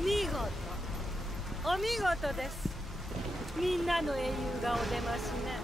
お見事お見事です。みんなの英雄がお出ましね。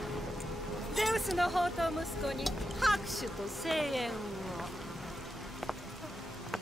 ゼウスの宝刀息子に拍手と声援を。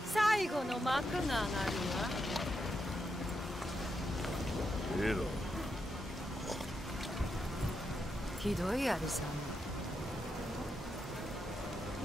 最後の幕が上がるわ。エラひどいアリさ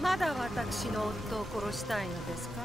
ま。まだ私の夫を殺したいのですか？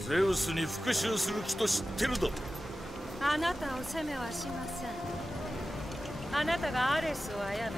ゼウスに復讐する気と知ってるだ。ろあなたを責めはしません。あなたがアレスを殺めてか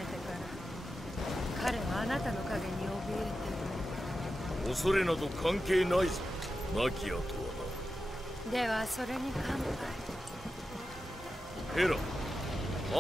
ら彼はあなたの影に怯えて恐れなど関係ないぞナキアとはるではそれに乾なヘラ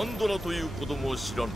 アンドラという子供を知らんか。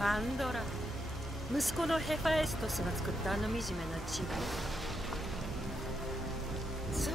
杯パンドラ。息子のヘファエストスが作ったあの惨めなチビそう。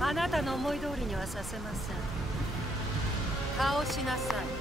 あなたの思い通りにはさせません。倒しなさい。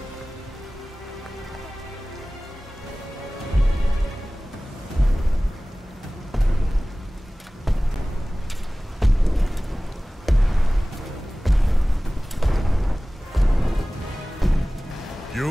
よう。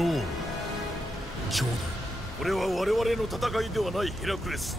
兄弟。これは我々の戦いではないヘラクレス。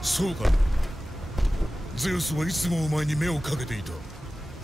そうか。ゼウスはいつもお前に目をかけていた。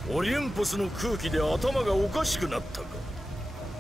オリエンポスの空気で頭がおかしくなったか。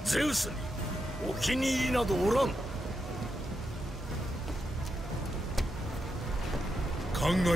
ゼウスにお気に入りなどおらん。考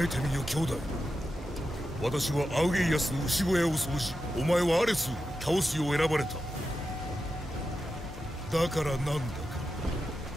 えてみよ兄弟。私はアウゲイアスの牛小屋を掃除お前はアレスを倒すよう選ばれた。だからなんだか。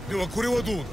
ではこれはどうだ？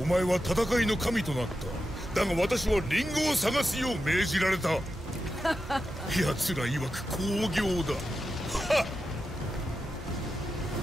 お前は戦いの神となっただが私はリンゴを探すよう命じられた。奴ら曰く工業だ。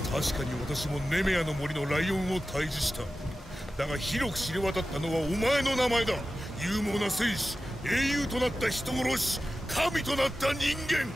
確かに私もネメアの森のライオンを退治した。だが広く知れ渡ったのはお前の名前だ。勇猛な戦士英雄となった人殺し神となった人間。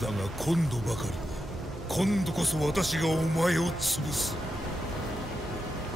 だが今度ばかりは今度こそ私がお前を潰す。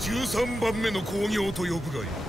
13番目の工業と呼ぶがいい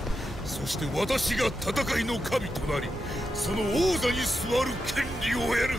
そして私が戦いの神となりその王座に座る権利を得る。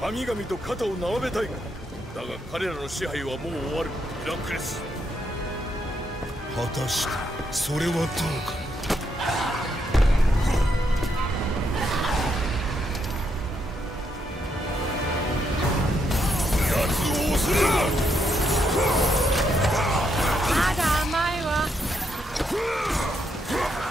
神々と肩を並べたいがだが彼らの支配はもう終わる。ヘラクレス。果たしてそれはどうか。まだ甘いわ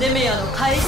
ネメアの返しを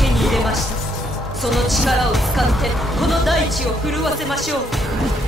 手に入れました。その力を使ってこの大地を震わせましょう。